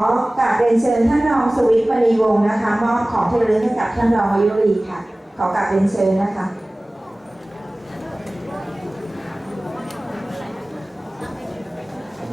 ขอกราบเรียนเชิญท่านรองสุวิทย์ปณีวงศ์นะคะมอบของที่ระลึกให้กับท่านรองมายุรีค่ะ ขอกราบเรียนเชิญนะคะ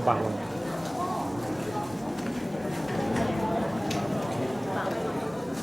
ลง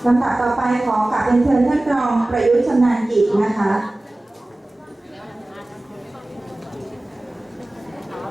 ลำดับต่อไปขอกราบเรียนเชิญท่านรองประยุทธ์ชำนาญกิจนะคะ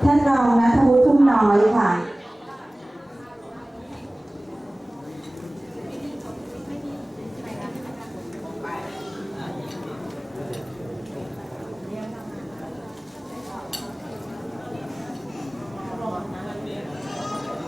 ท่านรองนัทวุฒิทุ่มน้อยค่ะ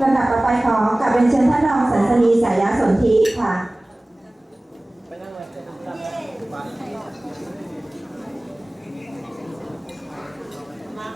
ลำดับต่อไปขอกราบเรียนเชิญท่านรองสันสนีสายสนธิค่ะ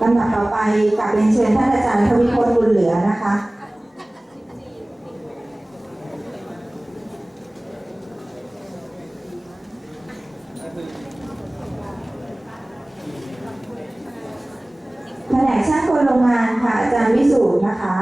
ลำดับต่อไปกราบเรียนเชิญท่านอาจารย์ทวิพจน์บุญเหลือนะคะแผนกช่างกลโรงงานค่ะ อาจารย์วิสูตรนะคะ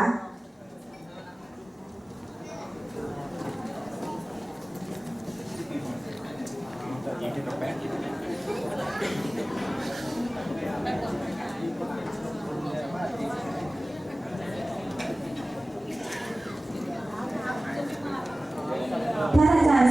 ท่านอาจารย์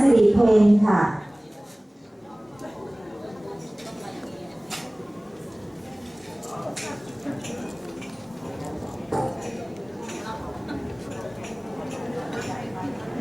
สิริเพนค่ะ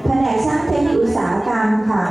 แผนกช่างเทคนิคอุตสาหกรรมค่ะ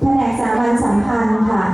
แผนกสามัญสัมพันธ์ค่ะ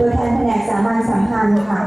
ตัวแทนแผนกสามัญสัมพันธ์ค่ะ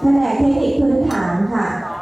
แผนกเทคนิคพื้นฐานค่ะ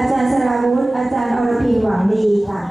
อาจารย์สราวุธอาจารย์อรพีหวังดีค่ะ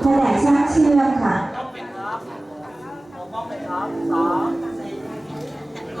แผนกช่างเชื่อมค่ะ แผ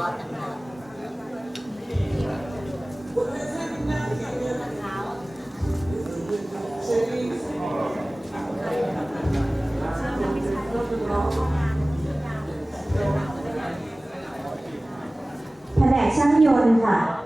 นกช่างยนต์ค่ะ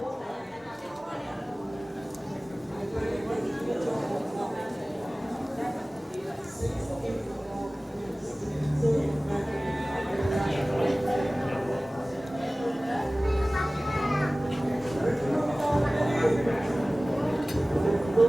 ห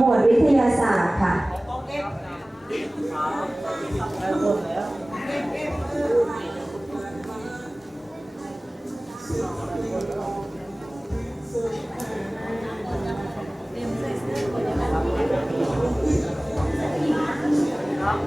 มวดวิทยาศาสตร์ค่ะ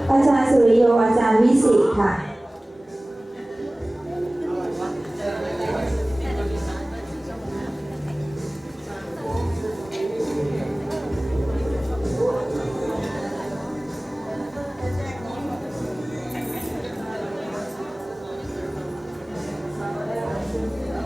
อาจารย์สุริโยอาจารย์วิสิตค่ะ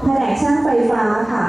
แผนกช่างไฟฟ้าค่ะ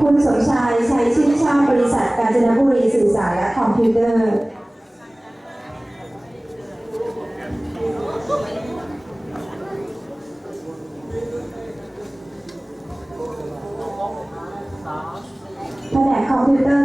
คุณสมชายใช้ชื่อช่างบริษัทกาญจนบุรีสื่อสารและคอมพิวเตอร์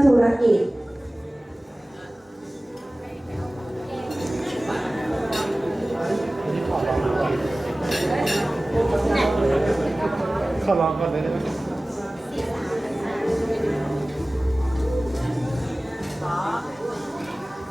ธุรกิจข้าลองก่อนเลยได้ไหม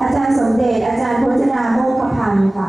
อาจารย์สมเด็จอาจารย์พจนาโมกขพันธ์ค่ะ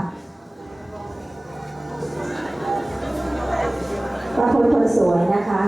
พระพุทธคนสวยนะคะ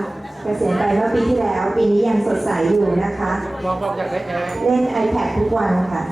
กษียณไปเมื่อปีที่แล้ว ปีนี้ยังสดใสอยู่นะคะลองบอกอยากได้แอร์เล่น iPad ทุกวันค่ะ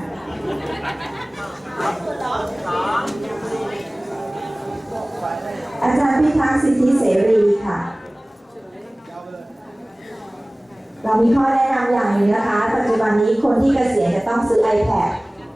อาจารย์พิทักษ์สิทธิเสรีค่ะ เรามีข้อแนะนำอย่างหนึ่งนะคะ ปัจจุบันนี้คนที่เกษียณจะต้องซื้อ iPad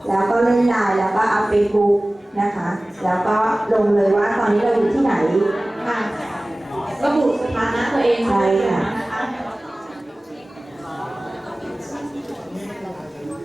แล้วก็เล่นไลน์แล้วก็เอา Facebook นะคะ แล้วก็ลงเลยว่าตอนนี้เราอยู่ที่ไหนค่ะ ระบุสถานะตัวเองใช่ค่ะ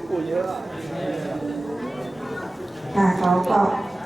กูเยอะค่ะเขาก็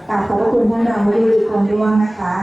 กราบขอบพระคุณท่านรองวดีคนด้วยนะคะ